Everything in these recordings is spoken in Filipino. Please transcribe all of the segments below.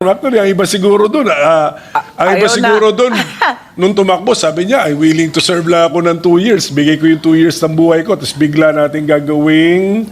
Actually, ang iba siguro doon, ah, ang iba ayaw na. siguro doon, nung tumakbo, sabi niya, I'm willing to serve lang ako ng two years. Bigay ko yung two years ng buhay ko, tapos bigla natin gagawing,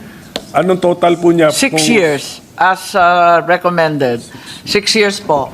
anong total po niya? Six Kung- years as uh, recommended. Six years po.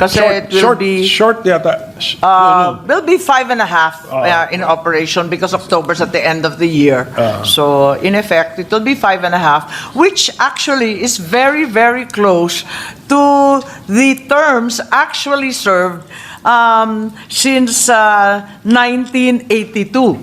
Kasi Short, it will short, be... short yata. Uh, will be five and a half Ah. uh, in operation because October's at the end of the year. Ah. So in effect, it will be five and a half, which actually is very, very close to the terms actually served um, since uh, 1982.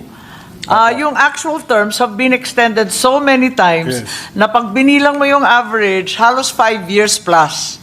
Uh, yung actual terms have been extended so many times Yes. na pag binilang mo yung average, halos five years plus.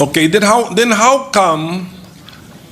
Okay, then how then how come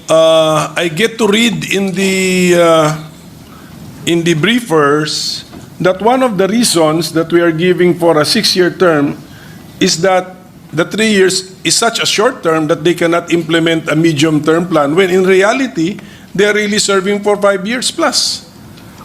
uh, I get to read in the uh, in the briefers that one of the reasons that we are giving for a six-year term is that the three years is such a short term that they cannot implement a medium-term plan when in reality they are really serving for five years plus.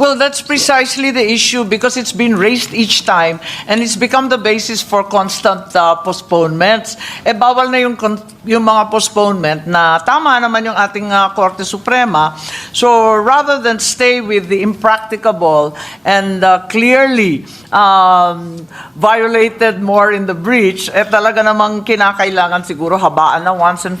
Well, that's precisely the issue because it's been raised each time and it's become the basis for constant uh, postponements. Eh, bawal na yung, yung mga postponement na tama naman yung ating uh, Korte Suprema. So rather than stay with the impracticable and uh, clearly um, violated more in the breach, eh talaga namang kinakailangan siguro habaan na once and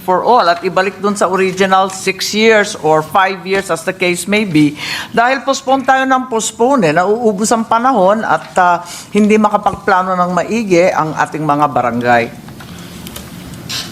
for all at ibalik dun sa original six years or five years as the case may be. Dahil postpone tayo ng postpone, eh, nauubos ang panahon at ah, hindi makapagplano ng maigi ang ating mga barangay.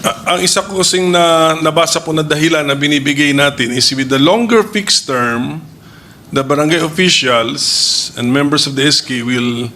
Ah, ang isa ko kasing na nabasa po na dahilan na binibigay natin is with the longer fixed term, the barangay officials and members of the SK will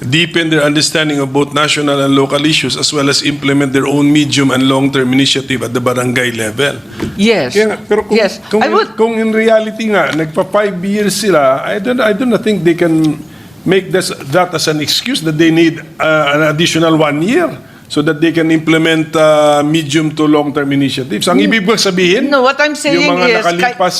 deepen their understanding of both national and local issues as well as implement their own medium and long-term initiative at the barangay level. Yes. Kaya nga, pero kung, yes. kung, I would kung in reality nga, nagpa five years sila, I don't, I don't think they can make this, that as an excuse that they need uh, an additional one year so that they can implement uh, medium to long-term initiatives. Ang ibig bang sabihin, No, what I'm saying yung mga is- nakalipas,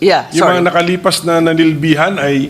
Yeah, yung mga sorry. nakalipas na nanilbihan ay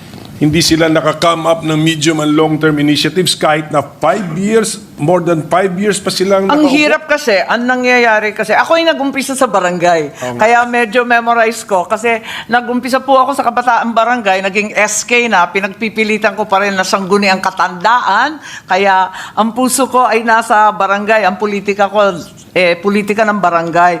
hindi sila naka-come up ng medium and long-term initiatives kahit na five years, more than five years pa silang Ang nakaupo. hirap kasi, ang nangyayari kasi, ako yung nag-umpisa sa barangay. Kaya medyo memorize ko kasi nag-umpisa po ako sa kabataan barangay, naging SK na, pinagpipilitan ko pa rin na sangguni ang katandaan. Kaya ang puso ko ay nasa barangay, ang politika ko eh, politika ng barangay.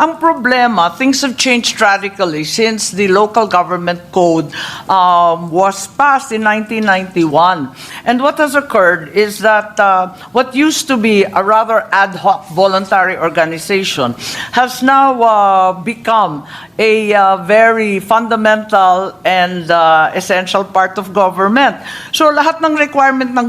Ang problema, things have changed radically since the local government code um, was passed in 1991. And what has occurred is that uh, what used to be a rather ad hoc voluntary organization has now uh, become a uh, very fundamental and uh, essential part of government. So lahat ng requirement ng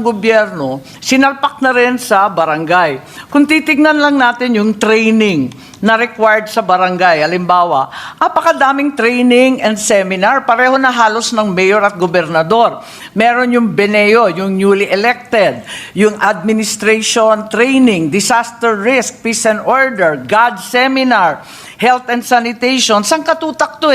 gobyerno, sinalpak na rin sa barangay. Kung titignan lang natin yung training na required sa barangay, halimbawa, apakadaming training and seminar, pareho na halos ng mayor at gobernador. Meron yung BENEO, yung newly elected, yung administration training, disaster risk, peace and order, God seminar, health and sanitation. Sang katutak to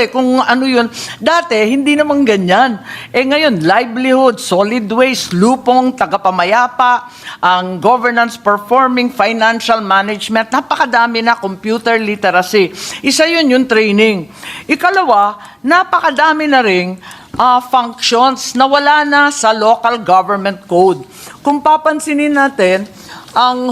eh, kung ano yun. Dati, hindi naman ganyan. Eh ngayon, livelihood, solid waste, lupong, tagapamayapa, ang governance, performing, financial management, napakadami na, computer literacy. Isa yun yung training. Ikalawa, napakadami na ring ah, functions na wala na sa local government code. Kung papansinin natin, ang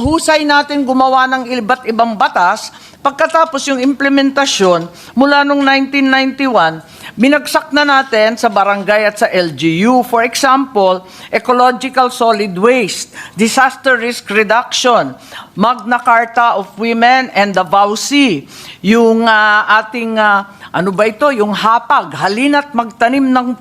husay natin gumawa ng iba't ibang batas, pagkatapos yung implementasyon, mula nung 1991, binagsak na natin sa barangay at sa LGU. For example, ecological solid waste, disaster risk reduction, Magna Carta of Women and the VAUSI, yung ah, ating, ah, ano ba ito, yung hapag, halina't magtanim ng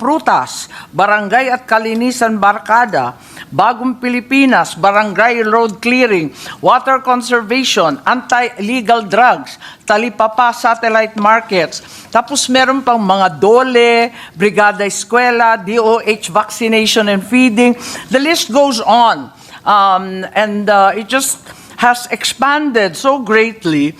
prutas, barangay at kalinisan barkada, Bagong Pilipinas, Barangay Road Clearing, Water Conservation, Anti-Illegal Drugs, Talipapa Satellite Markets. Tapos meron pang mga DOLE, Brigada Eskwela, DOH Vaccination and Feeding. The list goes on. Um, and uh, it just has expanded so greatly,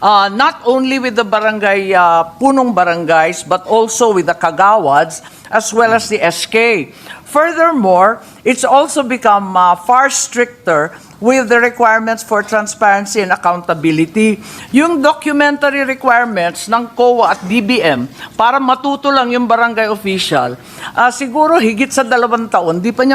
uh, not only with the barangay, uh, punong barangays, but also with the kagawads, as well as the SK. Furthermore, it's also become uh, far stricter with the requirements for transparency and accountability. Yung documentary requirements ng COA at DBM para matuto lang yung barangay official, ah, siguro higit sa dalawang taon, di pa niya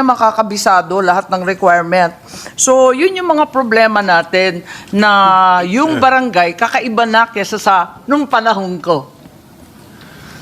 makakabisado lahat ng requirement. So, yun yung mga problema natin na yung barangay kakaiba na kesa sa nung panahon ko.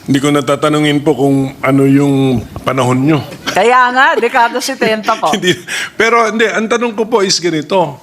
Hindi ko natatanungin po kung ano yung panahon nyo. Kaya nga, dekada 70 po. Hindi, pero hindi, ang tanong ko po is ganito.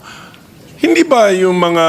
Hindi ba yung mga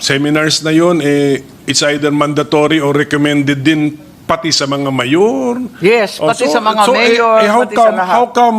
seminars na yun, eh, it's either mandatory or recommended din pati sa mga mayor? Yes, Oh, pati sa mga mayor, how pati sa come, lahat. How come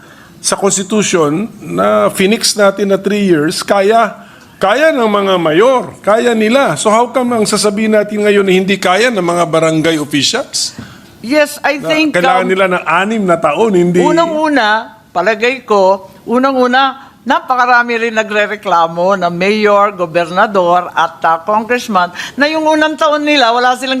sa Constitution na finix natin na three years, kaya kaya ng mga mayor, kaya nila. So how come ang sasabihin natin ngayon na hindi kaya ng mga barangay officials? Yes, I Na think... kailangan um, nila ng anim na taon, hindi... Unang-una, palagay ko, unang-una, napakarami rin nagre-reklamo na mayor, gobernador at uh, congressman na yung unang taon nila wala silang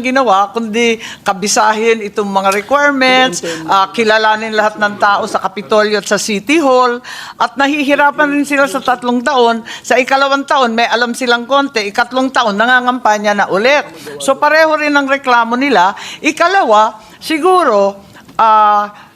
ginawa kundi kabisahin itong mga requirements, uh, kilalanin lahat ng tao sa Kapitolyo at sa City Hall at nahihirapan rin sila sa tatlong taon. Sa ikalawang taon may alam silang konti, ikatlong taon nangangampanya na ulit. So pareho rin ang reklamo nila. Ikalawa, siguro, ah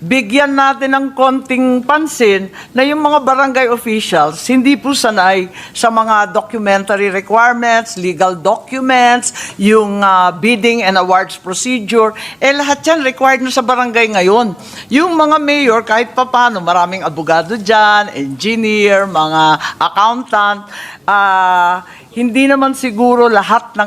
bigyan natin ng konting pansin na yung mga barangay officials hindi po sanay sa mga documentary requirements, legal documents, yung ah, bidding and awards procedure. Eh lahat yan required na sa barangay ngayon. Yung mga mayor kahit papano, maraming abogado dyan, engineer, mga accountant, ah, hindi naman siguro lahat ng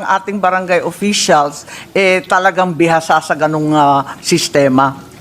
ating barangay officials eh talagang bihasa sa ganung ah, sistema.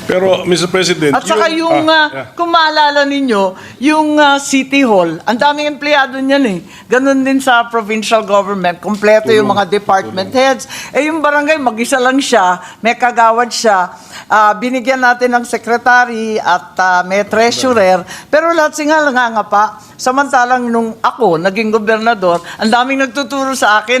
Pero, Mr. President... At saka yung, ah, ah, yeah. kung maalala ninyo, yung ah, City Hall, ang daming empleyado niyan eh. Ganon din sa provincial government, kompleto yung mga department heads. Eh yung barangay, mag-isa lang siya, may kagawad siya, Ah, binigyan natin ng secretary at ah, may treasurer, pero lahat singa langangapa. Samantalang nung ako, naging gobernador, ang daming nagtuturo sa akin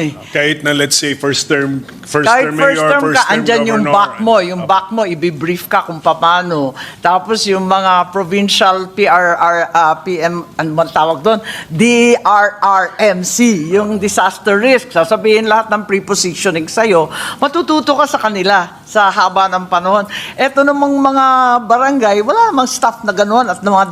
eh. Kahit na let's say first term first Kahit term first mayor, term first ka, term andyan yung back mo, yung back mo, ibibrief ka kung paano. Tapos yung mga provincial PRR, ah, PM, ano man tawag doon? DRRMC, yung disaster risk. Sasabihin lahat ng prepositioning sa'yo, matututo ka sa kanila sa haba ng panahon. Eto namang mga barangay, wala namang staff na gano'n at ng mga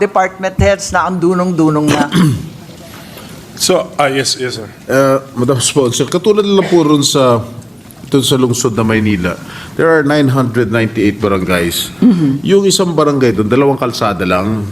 department heads na ang dunong-dunong na. So, ah yes, yes sir. Uh, Madam Sponsor, katulad lang po ron sa dun sa lungsod na Maynila, there are 998 barangays. Yung isang barangay doon, dalawang kalsada lang.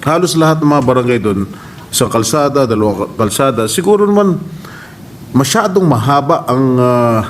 Halos lahat ng mga barangay doon, isang kalsada, dalawang kalsada. Siguro naman, masyadong mahaba ang ah,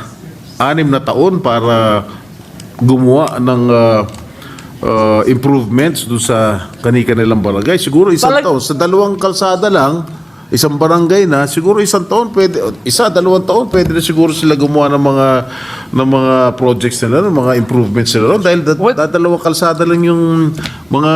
anim na taon para gumawa ng ah, ah, improvements doon sa kani-kanilang barangay. Siguro isang Talag- taon. Sa dalawang kalsada lang, isang barangay na, siguro isang taon pwede, isa, dalawang taon pwede na siguro sila gumawa ng mga ng mga projects nila, ng mga improvements nila ron. dahil da, dadalawang kalsada lang yung mga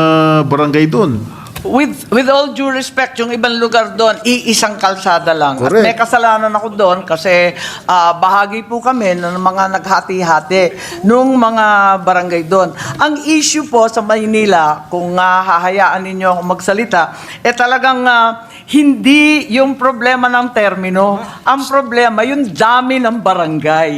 barangay doon. With with all due respect, yung ibang lugar doon, iisang kalsada lang. Correct. At may kasalanan ako doon kasi ah, bahagi po kami ng mga naghati-hati nung mga barangay doon. Ang issue po sa Maynila, kung ah, hahayaan ninyo ako magsalita, eh talagang ah, hindi yung problema ng termino. Ang problema, yung dami ng barangay.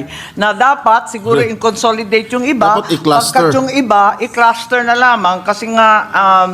Na dapat siguro i-consolidate yung iba. Dapat i-cluster. Pagkat yung iba, i-cluster na lamang kasi nga um,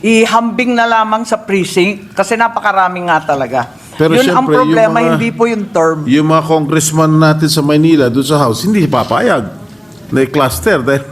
ihambing na lamang sa precinct kasi napakarami nga talaga. Pero Yun ang syempre, yung problema, mga- hindi po yung term. Yung mga congressman natin sa Maynila, doon sa House, hindi papayag na i-cluster dahil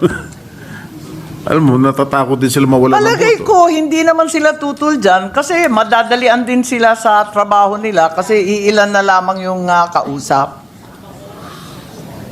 alam mo, natatakot din sila mawala ng Palagay boto. ko, hindi naman sila tutul dyan kasi madadalian din sila sa trabaho nila kasi iilan na lamang yung ah, kausap.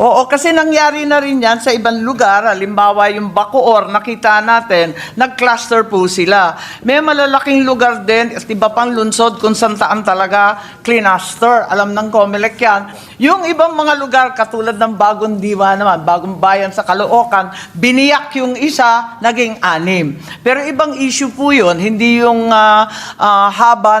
Oo, kasi nangyari na rin yan sa ibang lugar. Halimbawa, yung Bacoor, nakita natin, nag-cluster po sila. May malalaking lugar din, iba pang lunsod kung saan taan talaga cluster. Alam ng Comelec yan. Yung ibang mga lugar, katulad ng Bagong Diwa naman, Bagong Bayan sa Caloocan, biniyak yung isa, naging anim. Pero ibang issue po yun, hindi yung ah, ah, haba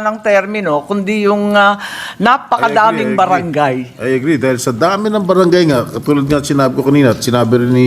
ng termino, kundi yung ah, napakadaming I agree, I agree. barangay. I agree. Dahil sa dami ng barangay nga, katulad nga sinabi ko kanina, at sinabi rin ni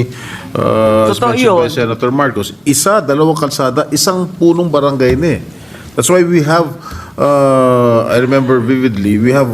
uh, as Totoo mentioned by yun. Senator Marcos, isa, dalawang kalsada, isang punong barangay na eh. That's why we have, uh, I remember vividly, we have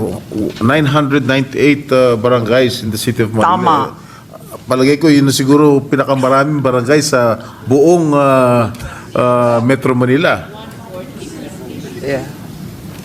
998 uh, barangays in the city of Manila. Tama. Palagay ko, yun na siguro pinakamaraming barangay sa buong uh, uh, Metro Manila. Yeah.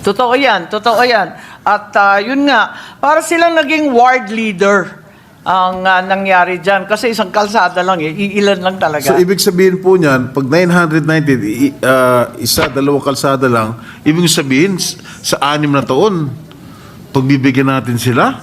Totoo yan, totoo yan. At ah, yun nga, para silang naging ward leader ang ah, nangyari dyan. Kasi isang kalsada lang eh, iilan lang talaga. So, ibig sabihin po niyan, pag 990, i- uh, isa, dalawang kalsada lang, ibig sabihin, sa anim na taon, pagbibigyan natin sila?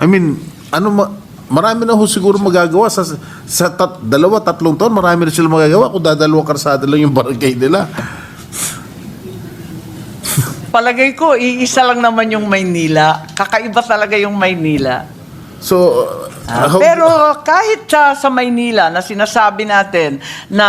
I mean, ano ma- marami na ho siguro magagawa sa sa tat, dalawa, tatlong taon, marami na sila magagawa kung dadalawang kalsada lang yung barangay nila. Palagay ko, iisa lang naman yung Maynila. Kakaiba talaga yung Maynila. So, uh, how- Pero kahit sa, sa Maynila na sinasabi natin na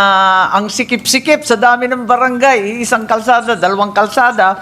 ang sikip-sikip sa dami ng barangay, isang kalsada, dalawang kalsada,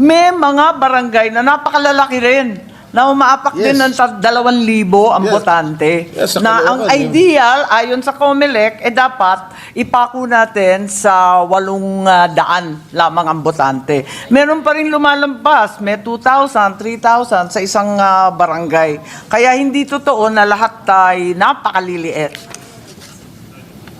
may mga barangay na napakalalaki rin na umaapak Yes. din ng sa- dalawang libo ang Yes. botante. Yes, na ang Caloocan, yun. ideal, ayon sa COMELEC, eh dapat ipako natin sa walong ah, daan lamang ang botante. Meron pa rin lumalampas, may 2,000, 3,000 sa isang ah, barangay. Kaya hindi totoo na lahat ay napakaliliit.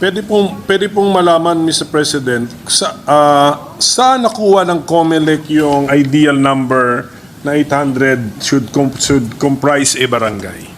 Pwede pong, pwede pong malaman, Mr. President, sa, ah, saan nakuha ng COMELEC yung ideal number na 800 should, com- should comprise a barangay?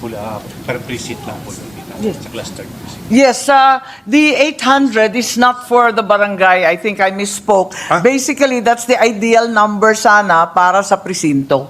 Pula, per precinct lang po. Sa cluster. Yes, uh, the 800 is not for the barangay. I think I misspoke. Ah? Basically, that's the ideal number sana para sa presinto.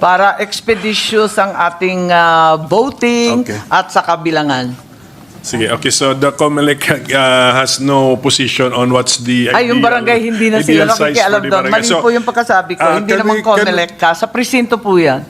Para expeditious ang ating uh, voting Okay. at sa kabilangan. Sige, okay, so the COMELEC uh, has no position on what's the Ay, yung ideal- barangay, hindi na ideal sila size nakikialam for the doon. barangay. Mali So, po yung pagkasabi ko. ah, hindi can naman we- can- COMELEC ka. Sa presinto po yan.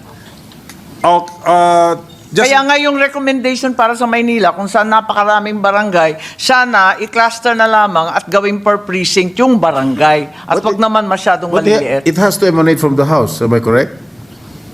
oh, uh, just, Kaya nga yung recommendation para sa Maynila, kung saan napakaraming barangay, sana i-cluster na lamang at gawing per precinct yung barangay. At wag it- naman masyadong but maliliit. it has to emanate from the House, am I correct?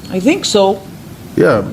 I think so. Yeah.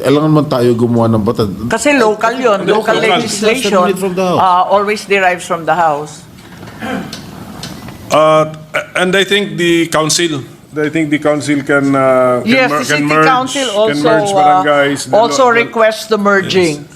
Alangan man tayo gumawa ng batas. Kasi local yon, local, Local. legislation uh, always derives from the House. uh, and I think the council, I think the council can, uh, can, Yes, mer- the can city merge, council can also merge barangays. uh, the also requests the merging.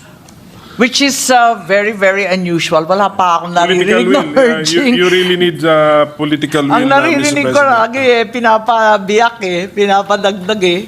Which is uh, very, very unusual. Wala pa akong naririnig na will. Uh, you, merging. you really need uh, political will, Ang uh, naririnig ko President. lagi eh, pinapabiyak eh, pinapadagdag eh.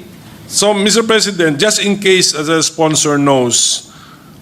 So, Mr. President, just in case as a sponsor knows,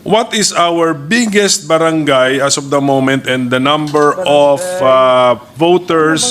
what is our biggest barangay as of the moment and the number of uh, voters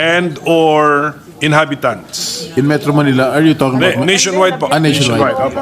and or inhabitants? In Metro Manila, are you talking Na- about? nationwide po. Ah, nationwide. opo.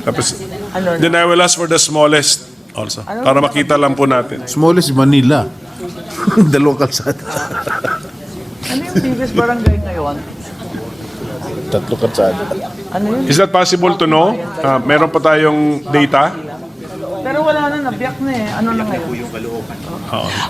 Tapos, Ano? then I will ask for the smallest also, para makita lang po natin. Smallest Manila. Dalawang kalsada. Ano yung biggest barangay ngayon? Tatlo kalsada. Ano yun? Is that possible to know? Ah, meron pa tayong data? Pero wala na, nabiyak na eh. Ano na ngayon?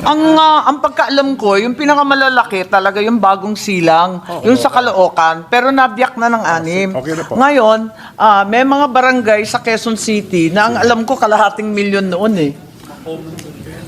Ang, ah, ang pagkaalam ko, yung pinakamalalaki talaga yung bagong silang, yung sa Caloocan, pero nabiyak na ng anim. Okay na po. Ngayon, ah, may mga barangay sa Quezon City na ang alam ko kalahating milyon noon eh.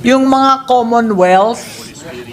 Yung mga Commonwealth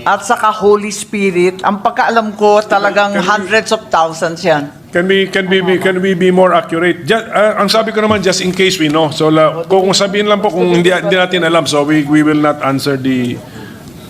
at saka Holy Spirit, ang pagkaalam ko talagang hundreds of thousands yan. Can we can we be, can we be more accurate? Just, uh, ang sabi ko naman just in case we know. So la, kung sabihin lang po kung hindi, hindi natin alam so we we will not answer the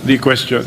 the question.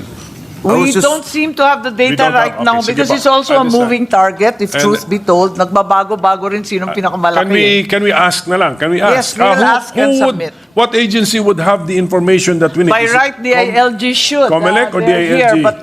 We was just- don't seem to have the We data don't have- right now okay, sige because po. it's also a Understand. moving target. If And- truth be told, nagbabago-bago rin sinong pinakamalaki. Can we can we ask na lang? Can we ask? Yes, we will who, ask and who would, submit. What agency would have the information that we need? By Is it right, the Com- ILG should. Comelec or they're DILG? here, but,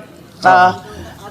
uh,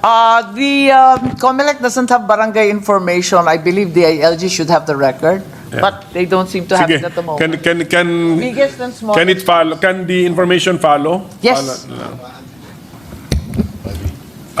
uh, the um, Comelec doesn't have barangay information. I believe the ILG should have the record, Yeah. but they don't seem to have Sige. it at the moment. Can can can Biggest and smallest. can it follow? Can the information follow? Yes. Follow-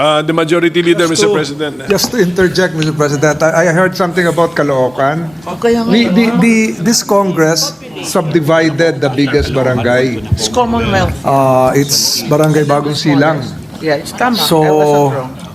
Uh, the majority leader, Just Mr. to- President. Just to interject, Mr. President, I, I heard something about Caloocan. Kaya nga, The, the, the, this Congress subdivided the biggest barangay. it's Commonwealth. Uh, it's Barangay Bagong Silang. Yeah, it's tama. So,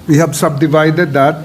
we have subdivided that.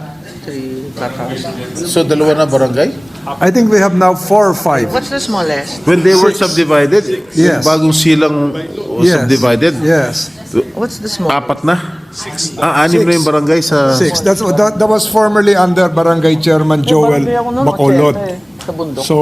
So dalawa na barangay? I think we have now four or five. What's the smallest? When they were Six. subdivided, Yes. bagong silang Yes. subdivided, Yes, What's the smallest? apat na? Six. Ah, anim na yung barangay sa... six. That's, that, that was formerly under Barangay Chairman Joel Bacolod. 80 Sa bundok. So,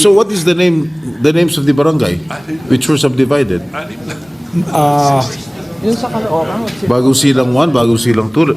So what is the name, the names of the barangay which were subdivided? uh, Yung sa Caloocan, what's it? Bagong silang 1, bagong silang 2.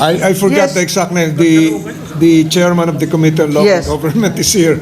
I, I forgot Yes. the exact name. The, the chairman of the Committee on Local Yes. Government is here.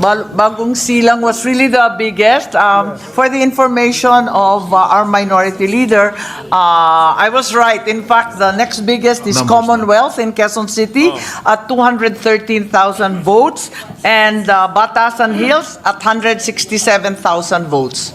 Bagong Silang was really the biggest. Um, for the information of uh, our minority leader, uh, I was right. In fact, the next biggest is Numbers. Commonwealth in Quezon City at 213,000 votes, and uh, Batasan Hills at 167,000 votes.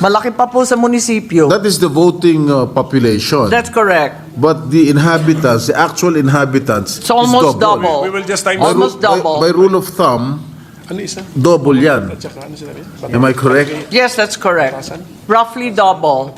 Malaki pa po sa munisipyo. That is the voting uh, population. That's correct. But the inhabitants, the actual inhabitants, It's almost double. We will just time By, Almost by- double. by rule of thumb, Ano isa? double yan. Tsaka ano sinabi? Am I correct? Yes, that's correct. Roughly double.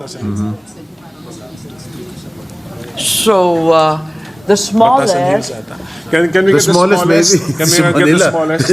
So, uh, the Batasan Hills smallest, ata. Can, can we The get the smallest, smallest? maybe. Can we get the Manila. smallest?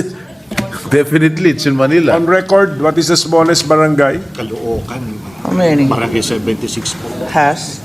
Definitely, it's in Manila. On record, what is the smallest barangay? Caloocan, how many barangay 76 po. has?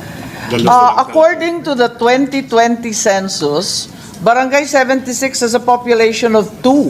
Uh, according to the 2020 census, Barangay 76 has a population of two.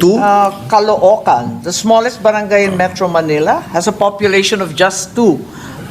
Two? Uh, Caloocan, the smallest barangay in Metro Manila, has a population of just two.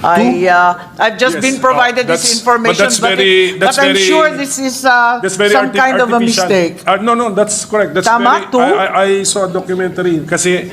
I, uh, I've just Yes, been uh, provided this that's- information, but that's but, very- it- that's but I'm very- sure this is uh, That's very some arti- kind of a artificial. mistake. Uh, no, no, that's correct. That's Tama, very, two? I, I, I saw a documentary kasi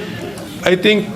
I think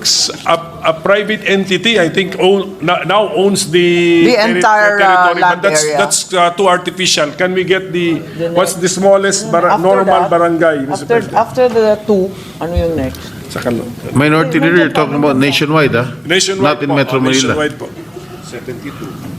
a, a private entity, I think, own, now owns the, The entire, uh, territory. land but that's, area. that's uh, too artificial. Can we get the, The what's the smallest bara- After normal that, barangay, Mr. After, President? after the two, ano yung next? Sa Kalo. Minority leader, you're talking about nationwide, ah? Nationwide Not in po. Metro Manila. Nationwide po.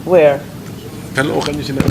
Where? Caloocan yung sinabi.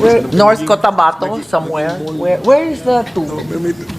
Where? North Cotabato, somewhere? Where, where is the two?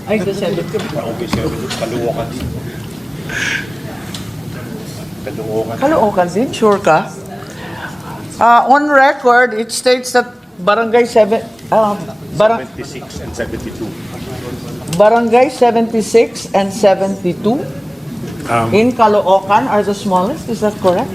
Ay, the seven. Caloocan. Caloocan din, sure ka? Uh, on record, it states that Barangay 7, uh, barang, 76 and 72. Barangay 76 and 72 in Caloocan are the smallest, is that correct?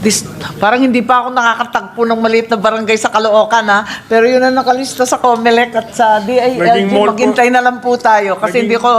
This, parang hindi pa ako nakakatagpo ng maliit na barangay sa Caloocan ha, pero yun ang nakalista sa COMELEC at sa DILG, maghintay na lang po tayo kasi Naging- hindi ko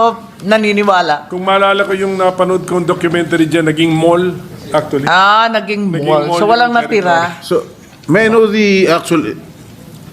naniniwala. Kung maalala ko yung napanood kong documentary dyan, naging mall, actually. Ah, naging Naging mall. mall So walang natira. So, may know the actual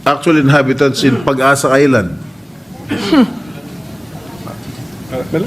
actual inhabitants in Pag-asa Island? Ah, ano,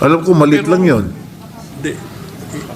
Alam ko, maliit lang yon. Hindi.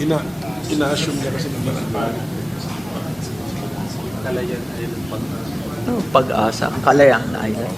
Ina, ina-assume niya kasi ng barangay. Oh, Pag-asa, Kalayaan Island.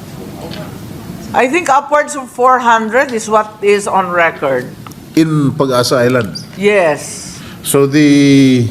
I think upwards of 400 is what is on record. In Pag-asa Island. Yes. So, the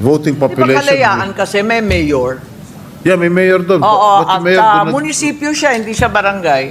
voting Di ba population... Kalayaan kasi may mayor? Yeah, may mayor doon. Oo, But at mayor doon nag- munisipyo siya, hindi siya barangay.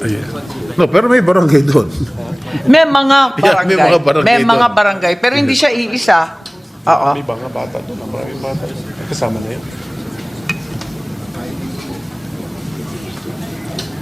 Ayan. No, pero may barangay doon. May mga Yeah, barangay. may mga barangay May mga barangay, pero hindi siya iisa. Oo. May mga bata doon. Ang maraming bata. Kasama na yun.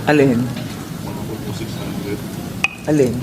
Alin? Alin?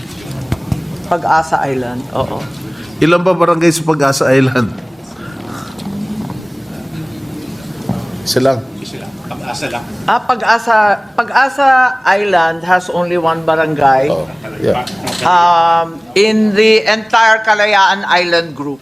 Pag-asa Island. Oo. Ilan ba barangay sa Pag-asa Island? Isa lang. Isa lang. Pag-asa lang. Ah, Pag-asa, Pag-asa Island has only one barangay Oh, yeah. um, in the entire Kalayaan Island group.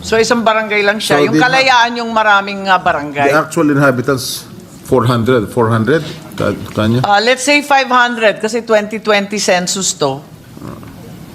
So isang barangay lang siya. So, yung di- Kalayaan yung maraming uh, barangay. The actual inhabitants, 400. 400? Ka- Kanya? Uh, let's say 500 kasi 2020 census to.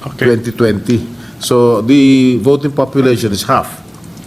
Okay. 2020. So, the voting population is half,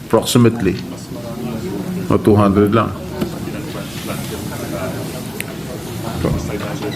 approximately. O 200 lang.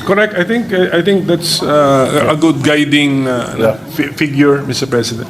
Correct. I think I think that's uh, a good guiding uh, fi- figure, Mr. President.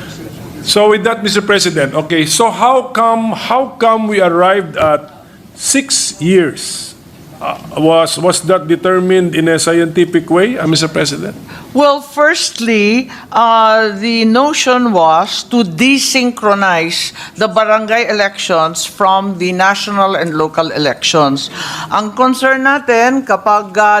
So with that, Mr. President, okay. So how come how come we arrived at six years uh, was was that determined in a scientific way, uh, Mr. President? Well, firstly, uh, the notion was to desynchronize the barangay elections from the national and local elections. Ang concern natin, kapag uh,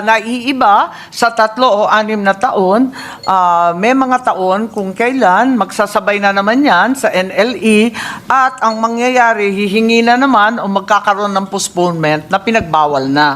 naiiba sa tatlo o anim na taon, uh, may mga taon kung kailan magsasabay na naman yan sa NLE at ang mangyayari, hihingi na naman o magkakaroon ng postponement na pinagbawal na.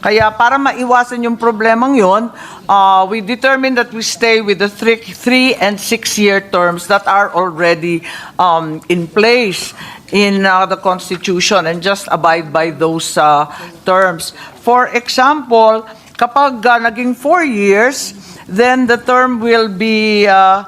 Kaya para maiwasan yung problemang yon, uh, we determined that we stay with the three, three and six-year terms that are already um, in place in uh, the Constitution and just abide by those uh, terms. For example, kapag uh, naging four years, then the term will be uh,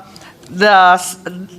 the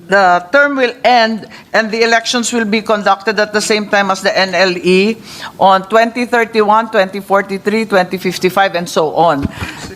the term will end and the elections will be conducted at the same time as the NLE on 2031, 2043, 2055 and so on.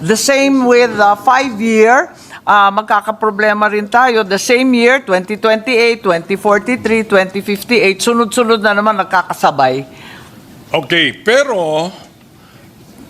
The same with uh, five-year uh, magkakaproblema rin tayo. The same year, 2028, 2043, 2058, sunod-sunod na naman nagkakasabay. Okay, pero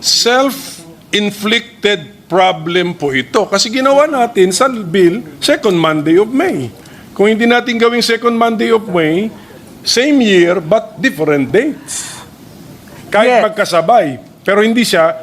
self-inflicted problem po ito. Kasi ginawa natin sa bill, second Monday of May. Kung hindi natin gawing second Monday of May, same year but different dates. Kahit Yes. magkasabay. Pero hindi siya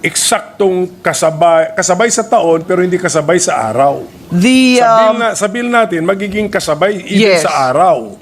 eksaktong kasabay, kasabay sa taon pero hindi kasabay sa araw. The Sa bill, um, na, sa bill natin, magiging kasabay even Yes. sa araw.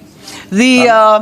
The uh,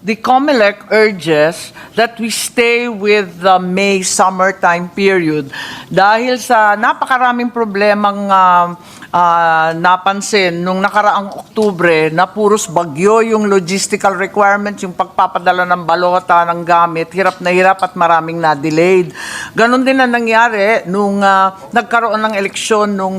the COMELEC urges that we stay with the May summertime period dahil sa napakaraming problemang uh, uh, napansin nung nakaraang Oktubre na puros bagyo yung logistical requirements, yung pagpapadala ng balota, ng gamit, hirap na hirap at maraming na-delayed. Ganon din ang nangyari nung uh, nagkaroon ng eleksyon nung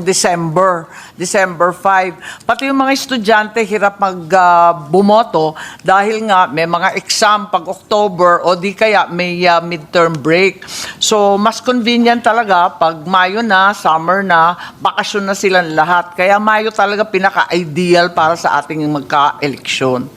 December, December 5. Pati yung mga estudyante hirap mag uh, bumoto dahil nga may mga exam pag October o di kaya may uh, midterm break. So mas convenient talaga pag Mayo na, summer na, bakasyon na silang lahat. Kaya Mayo talaga pinaka-ideal para sa ating magka-eleksyon.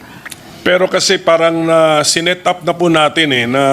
Pero kasi parang na sinet up na po natin eh na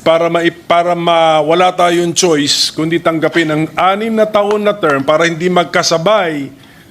para ma para mawala tayong choice kundi tanggapin ang anim na taon na term para hindi magkasabay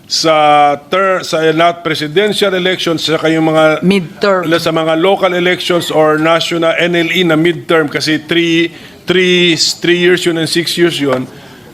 sa ter sa not presidential elections sa kayong mga Midterm. sa mga local elections or national NLE na midterm kasi 3 3 3 years yun and 6 years yun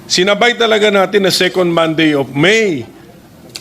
sinabay talaga natin na second Monday of May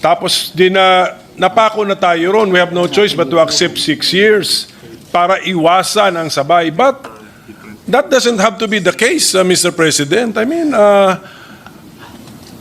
tapos di na napako na tayo ron. We have no choice but to accept six years para iwasan ang sabay. But that doesn't have to be the case, uh, Mr. President. I mean, uh,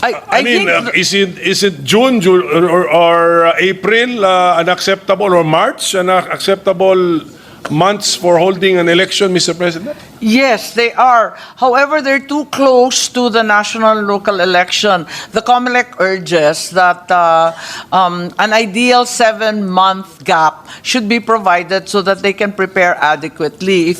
I, I, mean, think uh, is it is it June, Ju- or, or, uh, April uh, unacceptable or March an acceptable months for holding an election, Mr. President? Yes, they are. However, they're too close to the national and local election. The COMELEC urges that uh, um, an ideal seven-month gap should be provided so that they can prepare adequately. If